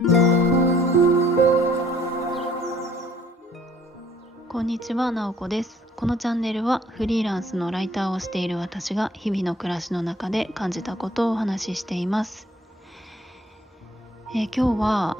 こんにちは、なおこです。このチャンネルはフリーランスのライターをしている私が日々の暮らしの中で感じたことをお話ししています。えー、今日は、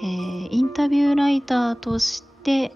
えー、インタビューライターとして、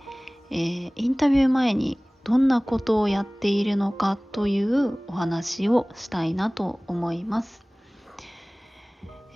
えー、インタビュー前にどんなことをやっているのかというお話をしたいなと思います。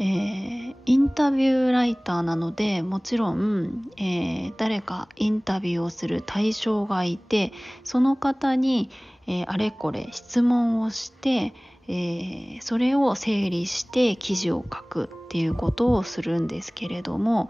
えー、インタビューライターなのでもちろん、えー、誰かインタビューをする対象がいてその方に、えー、あれこれ質問をして、えそれを整理して記事を書くっていうことをするんですけれども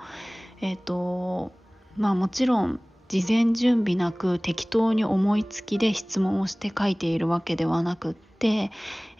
えっ、とまあもちろん事前準備なく適当に思いつきで質問をして書いているわけではなくって、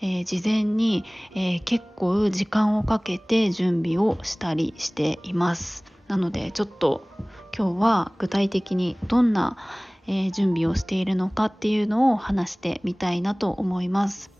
えー、事前に、えー、結構時間をかけて準備をしたりしています。なのでちょっと今日は具体的にどんな、えー、準備をしているのかっていうのを話してみたいなと思います、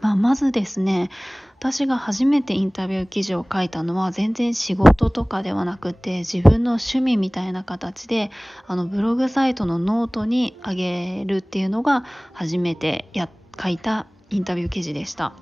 まあ、まずですね私が初めてインタビュー記事を書いたのは全然仕事とかではなくて自分の趣味みたいな形であのブログサイトのノートにあげるっていうのが初めてや書いたインタビュー記事でした。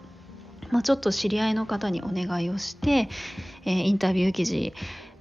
まあ、ちょっと知り合いの方にお願いをして、えー、インタビュー記事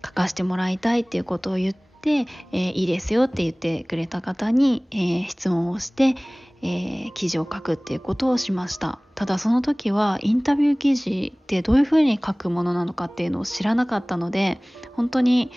書かせてもらいたいっていうことを言って、えー、いいですよって言ってくれた方に、えー、質問をして、えー、記事を書くっていうことをしましたただその時はインタビュー記事ってどういうふうに書くものなのかっていうのを知らなかったので本当に、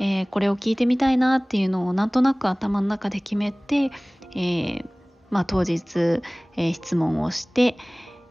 えー、これを聞いてみたいなっていうのをなんとなく頭の中で決めて、えー、まあ、当日、え質問をして、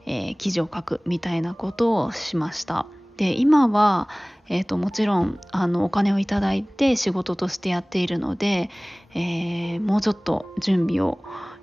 え記事を書くみたいなことをしました。で今は、えーと、もちろんあのお金をいただいて仕事としてやっているので、えもうちょっと準備を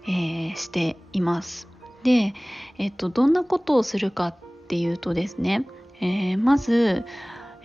えー、しています。で、えっと、どんなことをするかっていうとですね、えー、まず、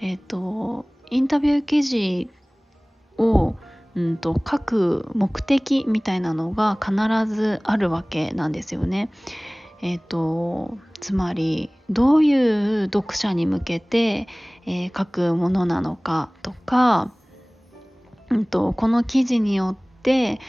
えっと、インタビュー記事を、うんと、書く目的みたいなのが必ずあるわけなんですよね。えっと、つまりどういう読者に向けて、えー、書くものなのかとか、うんとこの記事によって、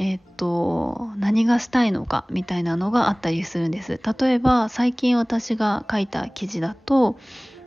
えっと何がしたいのかみたいなのがあったりするんです。例えば最近私が書いた記事だと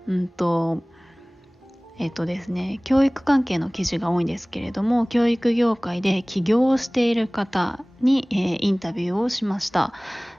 うんとえっとですね教育関係の記事が多いんですけれども教育業界で起業をしている方に、えー、インタビューをしました。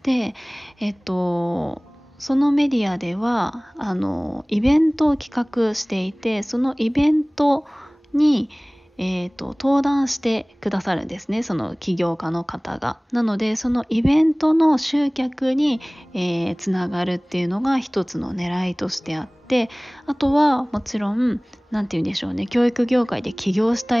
でえっとそのメディアではあのイベントを企画していてそのイベントに、えーと、登壇してくださるんですねその起業家の方が。なのでそのイベントの集客に、えー、つながるっていうのが一つの狙いとしてあってあとはもちろん何て言うんでしょうね教育業界で起業した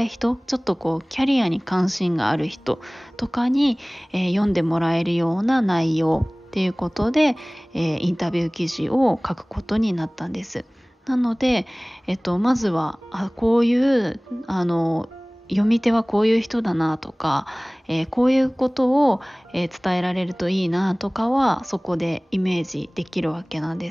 い人ちょっとこうキャリアに関心がある人とかに、えー、読んでもらえるような内容っていうことで、えー、インタビュー記事を書くことになったんです。なので、えっと、まずはあこういうあの読み手はこういう人だなとか、えー、こういうことを、えー、伝えられるといいなとかはそこでイメージできるわけなんで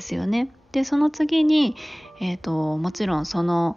すよね。でその次に、えーと、もちろんその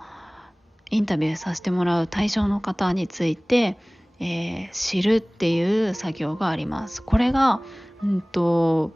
インタビューさせてもらう対象の方について、えー、知るっていう作業があります。これが、うんと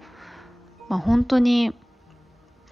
まあ、本当に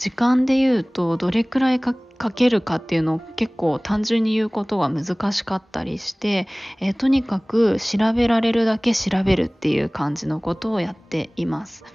時間で言うとどれくらいかけるかっていうのを結構単純に言うことは難しかったりして、え、とにかく調べられるだけ調べるっていう感じのことをやっています。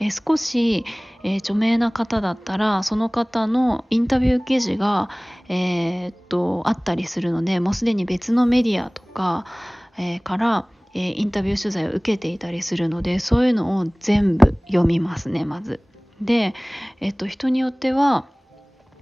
え、少し、えー、著名な方だったらその方のインタビュー記事が、えー、っとあったりするのでもうすでに別のメディアとか、えから、えインタビュー取材を受けていたりするのでそういうのを全部読みますねまず。で、えっと、人によっては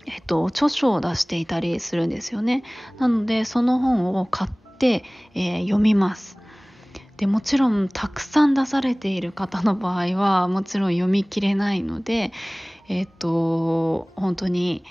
えっと、著書を出していたりするんですよね。なのでその本を買って、えー、読みます。でもちろんたくさん出されている方の場合はもちろん読みきれないので、えっと、本当に、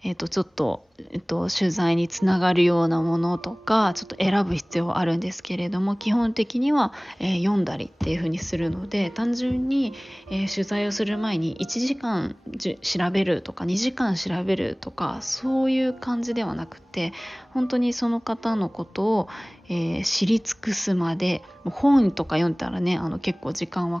えー、とちょっと,、えー、と取材につながるようなものとかちょっと選ぶ必要はあるんですけれども基本的には、えー、読んだりっていう風にするので単純に、え、取材をする前に1時間調べるとか2時間調べるとかそういう感じではなくて本当にその方のことを、え、知り尽くすまで本とか読んだらねあの結構時間は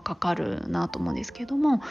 かかるなと思うんですけども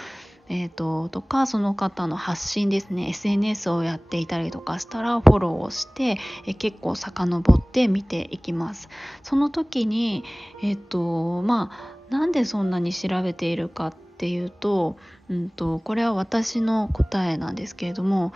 えーと、とかその方の発信ですね。SNS をやっていたりとかしたらフォローをして、え結構遡って見ていきます。その時にえっ、ー、とまあなんでそんなに調べているかっていうと,、うんと、これは私の答えなんですけれども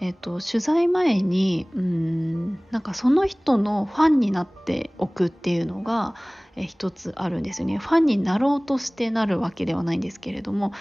えっと、取材前にうんなんかその人のファンになっておくっていうのがえ一つあるんですよね。ファンになろうとしてなるわけではないんですけれども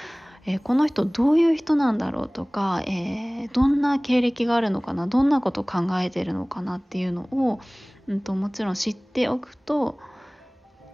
えー、この人どういう人なんだろうとか、えー、どんな経歴があるのかなどんなこと考えてるのかなっていうのを、うんと、もちろん知っておくと,、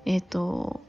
えーと、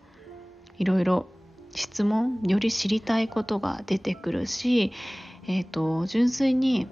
いろいろ質問より知りたいことが出てくるし、えーと純粋に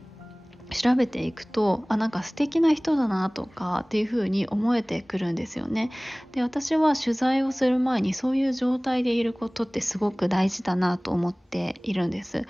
調べていくとあなんか素敵な人だなとかっていう風に思えてくるんですよね。で私は取材をする前にそういう状態でいることってすごく大事だなと思っているんです。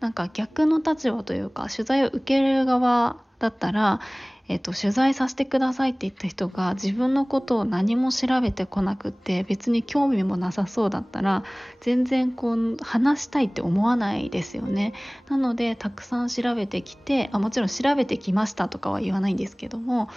なんか逆の立場というか取材を受ける側だったらえっと、取材させてくださいって言った人が自分のことを何も調べてこなくって別に興味もなさそうだったら全然こう話したいって思わないですよね。なのでたくさん調べてきてあもちろん調べてきましたとかは言わないんですけども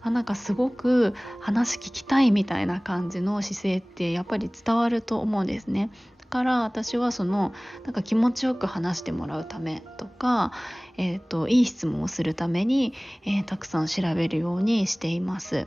あなんかすごく話聞きたいみたいな感じの姿勢ってやっぱり伝わると思うんですね。から私はそのなんか気持ちよく話してもらうためとか、えーと、いい質問をするために、えー、たくさん調べるようにしています。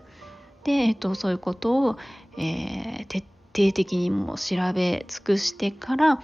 で、えーと、そういうことを、えー、徹底的にも調べ尽くしてから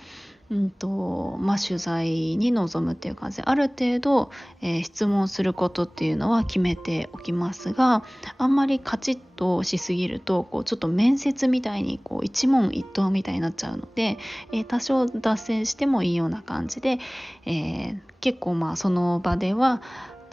うんとまあ、取材に臨むっていう感じである程度、えー、質問することっていうのは決めておきますがあんまりカチッとしすぎるとこうちょっと面接みたいにこう一問一答みたいになっちゃうので、えー、多少脱線してもいいような感じで、えー、結構まあその場では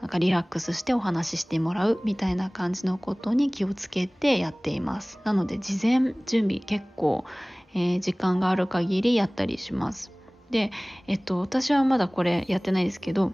なんかリラックスしてお話ししてもらうみたいな感じのことに気をつけてやっていますなので事前準備結構、えー、時間がある限りやったりしますで、えっと、私はまだこれやってないですけど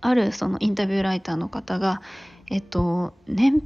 あるそのインタビューライターの方がえっと年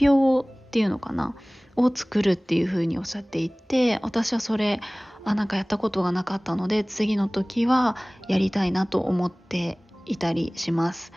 表っていうのかなを作るっていうふうにおっしゃっていて私はそれあなんかやったことがなかったので次の時はやりたいなと思っていたりします。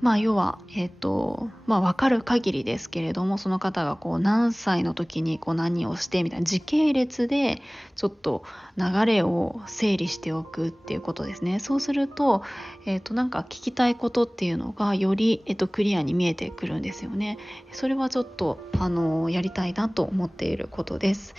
まあ要は、えっ、ー、と、まあ分かる限りですけれども、その方がこう何歳の時にこう何をしてみたいな時系列でちょっと流れを整理しておくっていうことですね。そうすると、えっ、ー、となんか聞きたいことっていうのがより、えっ、ー、とクリアに見えてくるんですよね。それはちょっと、あの、やりたいなと思っていることです。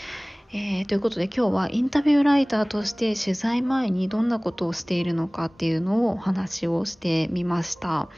えー、ということで今日はインタビューライターとして取材前にどんなことをしているのかっていうのをお話をしてみました。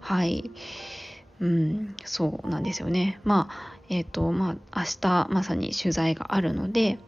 はい。うん、そうなんですよね。まあ、えっ、ー、と、まあ、明日まさに取材があるので、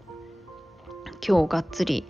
今日がっつり、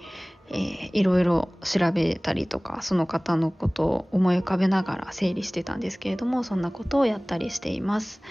えー、いろいろ調べたりとかその方のことを思い浮かべながら整理してたんですけれどもそんなことをやったりしています。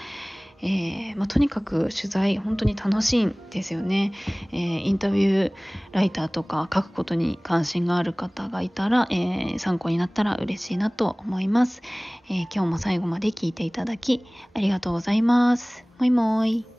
えー、まあ、とにかく取材本当に楽しいんですよね、えー、インタビューライターとか書くことに関心がある方がいたら、えー、参考になったら嬉しいなと思います、え今日も最後まで聞いていただきありがとうございます。もいもい。